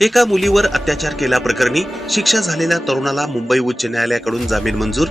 एका मुलीवर अत्याचार केल्याप्रकरणी शिक्षा झालेल्या तरुणाला मुंबई उच्च न्यायालयाकडून जामीन मंजूर.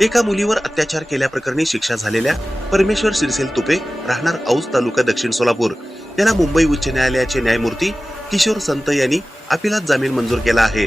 एका मुलीवर अत्याचार केल्याप्रकरणी शिक्षा झालेल्या परमेश्वर सिरसेल तुपे राहणार औज तालुका दक्षिण सोलापूर. याला मुंबई उच्च न्यायालयाचे न्यायमूर्ती किशोर संत यांनी अपिलात जामीन मंजूर केला आहे.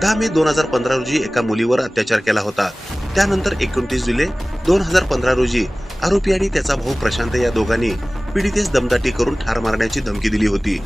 दहा मे दोन हजार पंधरा रोजी एका मुलीवर अत्याचार केला होता. त्यानंतर एकोणतीस जुलै दोन हजार पंधरा रोजी आरोपी आणि त्याचा भाऊ प्रशांत या दोघांनी पीडितेस दमदाटी करून ठार मारण्याची धमकी दिली होती.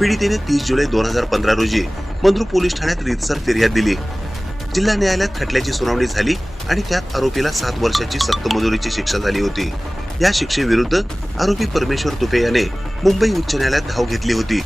पीडितेने तीस जुलै दोन हजार पंधरा रोजी मंद्रू पोलीस ठाण्यात रीतसर फिर्याद दिली. जिल्हा न्यायालयात खटल्याची सुनावणी झाली आणि त्यात आरोपीला सात वर्षाची सक्तमजुरीची शिक्षा झाली होती. या शिक्षेविरुद्ध आरोपी परमेश्वर तुपे याने मुंबई उच्च न्यायालयात धाव घेतली होती.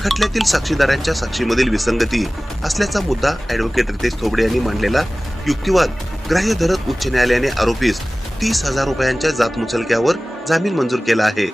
खटल्यातील साक्षीदारांच्या साक्षीमधील विसंगती असल्याचा मुद्दा ऍडव्होकेट रितेश थोबडे यांनी मांडलेला युक्तिवाद ग्राह्य धरत उच्च न्यायालयाने आरोपीस तीस हजार रुपयांच्या जातमुचलक्यावर जामीन मंजूर केला आहे.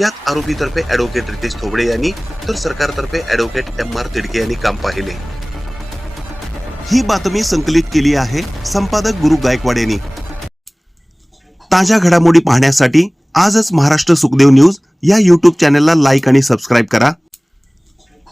यात आरोपीतर्फे ऍडव्होकेट रितेश थोबडे यांनी तर सरकारतर्फे ऍडव्होकेट एम आर तिडके यांनी काम पाहिले. ही बातमी संकलित केली आहे संपादक गुरु गायकवाड यांनी. ताज्या घडामोडी पाहण्यासाठी आजच महाराष्ट्र सुखदेव न्यूज या युट्यूब चॅनलला लाईक आणि सबस्क्राईब करा.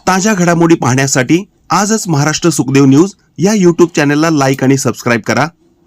ताज्या घडामोडी पाहण्यासाठी आजच महाराष्ट्र सुखदेव न्यूज या युट्यूब चॅनलला लाईक आणि सबस्क्राईब करा.